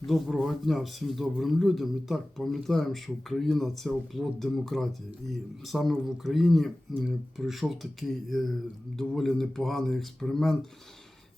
Доброго дня всім добрим людям. І так пам'ятаємо, що Україна це оплот демократії. І саме в Україні е, пройшов такий е, доволі непоганий експеримент,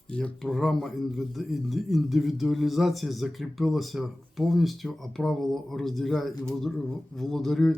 як програма індивідуалізації закріпилася повністю, а правило розділяй і володар- володарюй,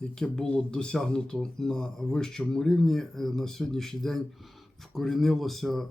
яке було досягнуто на вищому рівні, е, на сьогоднішній день вкорінилося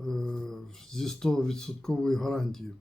зі 100% гарантією.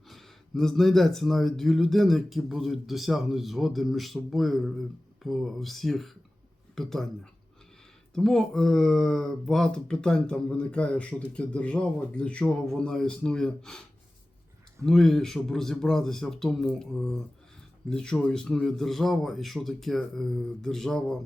Не знайдеться навіть дві людини, які будуть досягнути згоди між собою е, по всіх питаннях. Тому е, багато питань там виникає, що таке держава, для чого вона існує. Ну і щоб розібратися в тому, е, для чого існує держава і що таке е, держава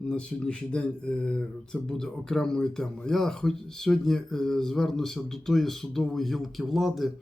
на сьогоднішній день, е, це буде окремою темою. Я хоч сьогодні е, звернуся до тої судової гілки влади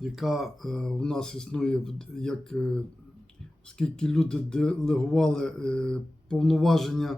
яка е, в нас існує, як е, оскільки люди делегували е, повноваження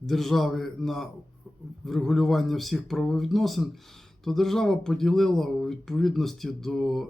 держави на врегулювання всіх правовідносин, то держава поділила у відповідності до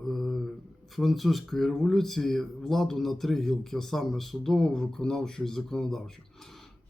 французької революції владу на три гілки, а саме судову, виконавчу і законодавчу.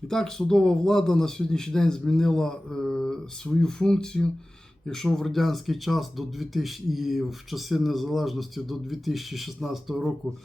І так, судова влада на сьогоднішній день змінила свою функцію. Якщо в радянський час до 2000 і в часи незалежності до 2016 року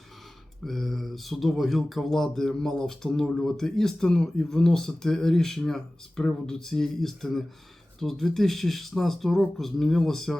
е, судова гілка влади мала встановлювати істину і виносити рішення з приводу цієї істини, то з 2016 року змінилося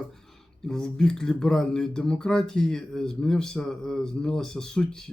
в бік ліберальної демократії, е, змінився, е, змінилася суть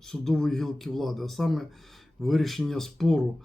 судової гілки влади, а саме вирішення спору.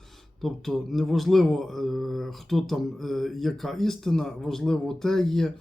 Тобто неважливо, е, хто там, е, яка істина, важливо те є,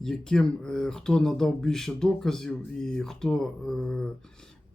яким е, хто надав більше доказів і хто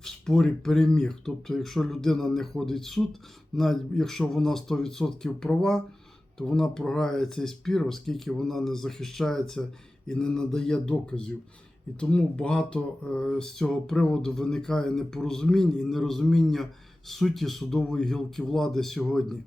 в спорі переміг. Тобто, якщо людина не ходить в суд, навіть якщо вона 100% права, то вона програє цей спір, оскільки вона не захищається і не надає доказів. І тому багато е, з цього приводу виникає непорозумінь і нерозуміння суті судової гілки влади сьогодні.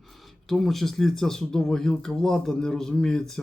В тому числі ця судова гілка влада не розуміється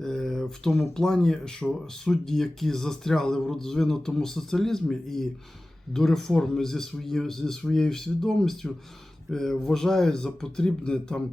е, в тому плані, що судді, які застрягли в розвинутому соціалізмі і до реформи зі, свої, зі своєю свідомістю, е, вважають за потрібне там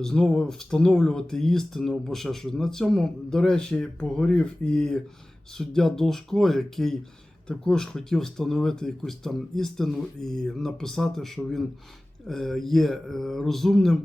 знову встановлювати істину або ще щось. На цьому, до речі, погорів і суддя Должко, який також хотів встановити якусь там істину і написати, що він е, є е, розумним.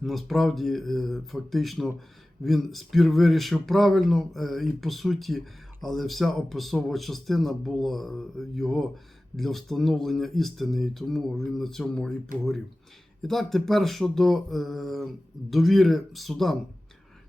Насправді, е, фактично, він спір вирішив правильно і по суті, але вся описова частина була його для встановлення істини, і тому він на цьому і погорів. І так, тепер щодо довіри судам.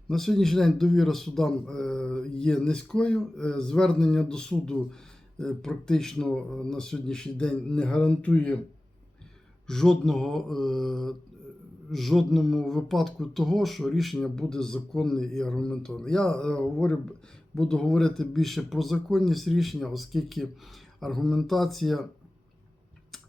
На сьогоднішній день довіра судам е, є низькою. Е, Звернення до суду е, практично на сьогоднішній день не гарантує жодного, жодному випадку того, що рішення буде законне і аргументоване. Я говорю, буду говорити більше про законність рішення, оскільки аргументація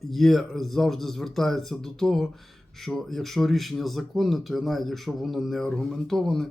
є, завжди звертається до того, що якщо рішення законне, то навіть якщо воно не аргументоване,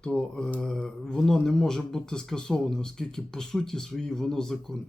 то е, воно не може бути скасоване, оскільки по суті своїй воно законне.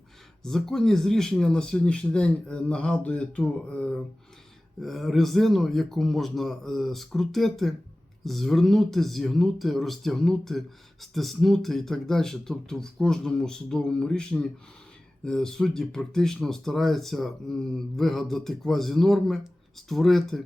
Законність рішення на сьогоднішній день е, нагадує ту е, е, резину, яку можна е, скрутити, звернути, зігнути, розтягнути, стиснути і так далі. Тобто в кожному судовому рішенні е, судді практично стараються вигадати квазінорми, створити.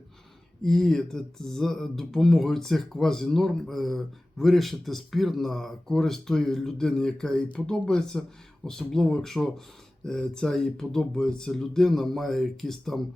І за допомогою цих квазінорм е, вирішити спір на користь тої людини, яка їй подобається, особливо якщо е, ця їй подобається людина, має якісь там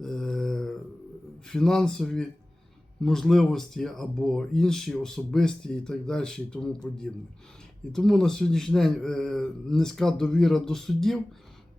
е, фінансові можливості або інші особисті і так далі, і тому подібне. І тому на сьогоднішній день низька довіра до суддів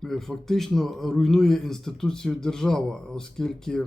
е, фактично руйнує інституцію держава, оскільки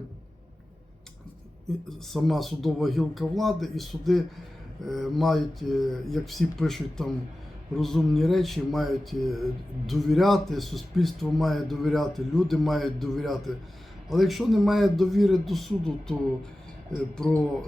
сама судова гілка влади і суди е, мають, е, як всі пишуть там розумні речі, мають е, довіряти, суспільство має довіряти, люди мають довіряти. Але якщо немає довіри до суду, то про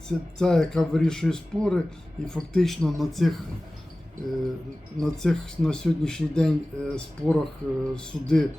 це ця, яка вирішує спори, і фактично на цих На цих на сьогоднішній день спорах суди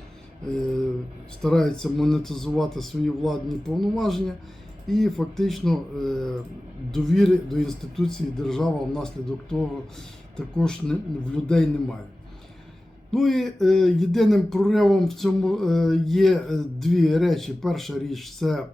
е, стараються монетизувати свої владні повноваження, і фактично е, довіри до інституції держава внаслідок того також в людей немає. Ну і е, єдиним проривом в цьому є дві речі. Перша річ це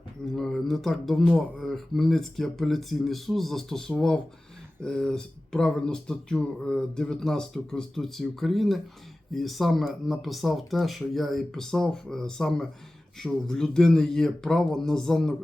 не так давно Хмельницький апеляційний суд застосував правильну статтю е, 19 Конституції України і саме написав те, що я і писав, е, саме що в людини є право на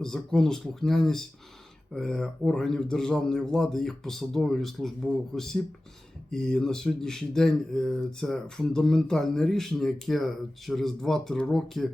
законослухняність е, органів державної влади, їх посадових і службових осіб. І на сьогоднішній день е, це фундаментальне рішення, яке через 2-3 роки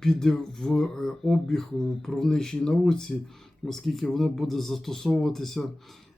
піде в обіг у правничій науці, оскільки воно буде застосовуватися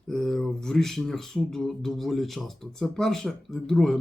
в рішеннях суду доволі часто. Це перше. І друге,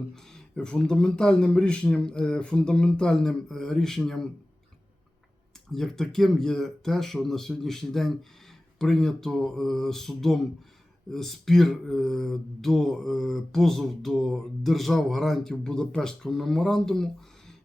фундаментальним рішенням, е, фундаментальним е, рішенням як таким є те, що на сьогоднішній день прийнято е, судом е, спір е, до е, позов до держав гарантів Будапештського меморандуму.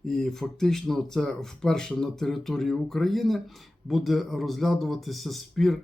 І фактично це вперше на території України буде розглядуватися спір е,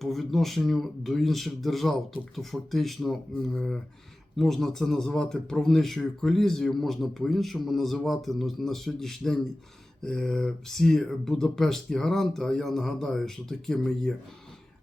по відношенню до інших держав. Тобто, фактично е, можна це називати правничою колізією, можна по-іншому називати. Ну, на сьогоднішній день е, всі Будапештські гаранти, а я нагадаю, що такими є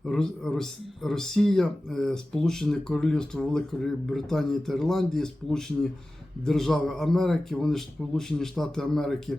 Рос- Рос- Росія, е, Сполучене Королівство Великої Британії та Ірландії, Сполучені Держави Америки, вони ж Сполучені Штати Америки,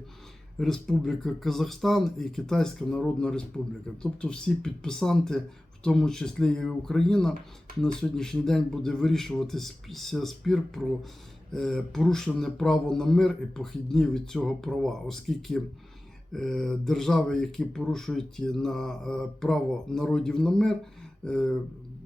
Республіка Казахстан і Китайська Народна Республіка. Тобто всі підписанти, в тому числі і Україна, на сьогоднішній день буде вирішуватися спір про е, порушене право на мир і похідні від цього права, оскільки е, держави, які порушують на е, право народів на мир,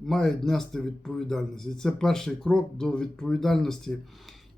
мають нести відповідальність. І це перший крок до відповідальності.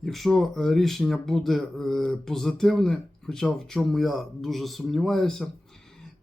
Якщо е, рішення буде е, позитивне, хоча в чому я дуже сумніваюся,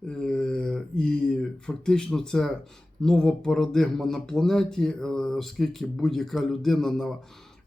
е, і фактично це нова парадигма на планеті, оскільки будь-яка людина на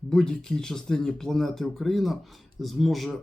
будь-якій частині планети Україна зможе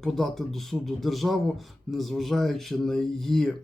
подати до суду державу, незважаючи на її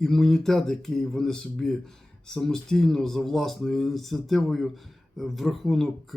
імунітет, який вони собі самостійно за власною ініціативою в рахунок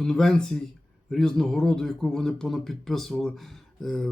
конвенцій різного роду, яку вони понапідписували, е,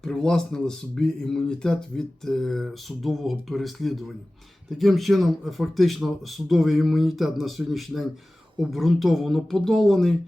привласнили собі імунітет від е, судового переслідування. Таким чином, е, фактично, судовий імунітет на сьогоднішній день обґрунтовано подоланий,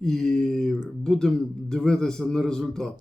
і будемо дивитися на результат.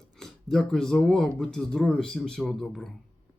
Дякую за увагу, будьте здорові, всім всього доброго.